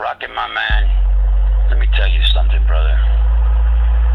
Rocket, my man, let me tell you something, brother.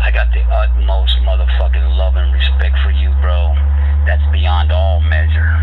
I got the utmost motherfucking love and respect for you, bro. That's beyond all measure.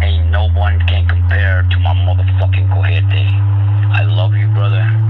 Ain't no one can compare to my motherfucking Cohete. I love you, brother.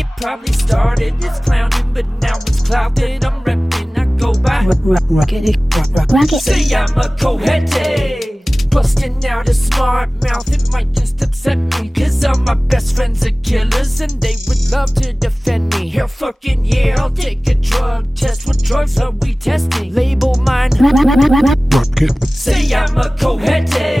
Probably started as clowning, but now it's cloud that I'm repping. I go by. Rocket, rocket, rocket. Say I'm a cohete. Busting out a smart mouth, it might just upset me. Cause all my best friends are killers and they would love to defend me. Hell fucking yeah, I'll take a drug test. What drugs are we testing? Label mine. Rocket. Say I'm a cohete.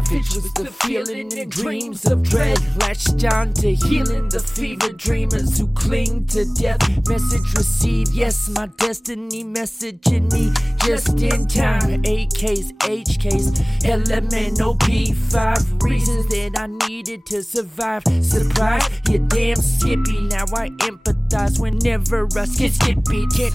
Savage was the feeling and dreams of dread. Latched on to healing the fever dreamers who cling to death. Message received, yes, my destiny messaging me just in time. AKs, HKs, LMNOP. Five reasons that I needed to survive. Surprise, you damn skippy. Now I empathize whenever I skip skippy. Can't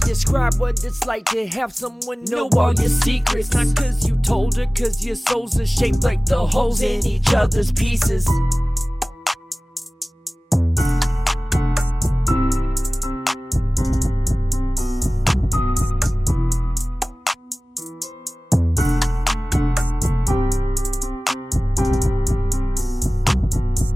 describe what it's like to have someone know all your secrets. Not cause you told her, cause your souls are shaped like the holes in each other's pieces.